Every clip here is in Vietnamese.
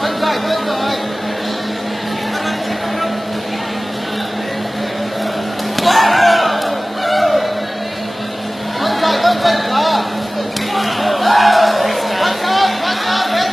Tuân rồi, tuân rồi. Tuân rồi, tuân tuân rồi. Sát, quan sát, hết.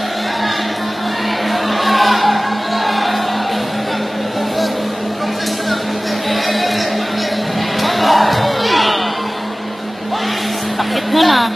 Sakit mo na.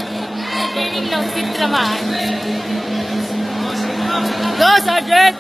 Training lang si Traman. Go, Sergeant!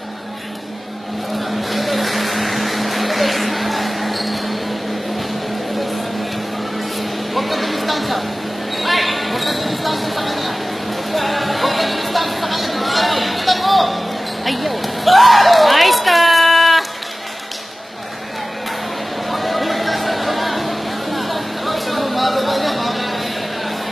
Huwag ka dumistansya. Huwag ka dumistansya sa kanya.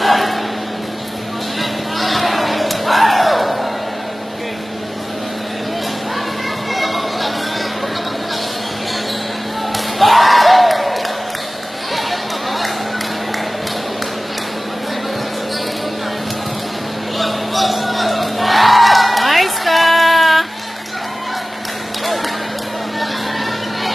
Let's go.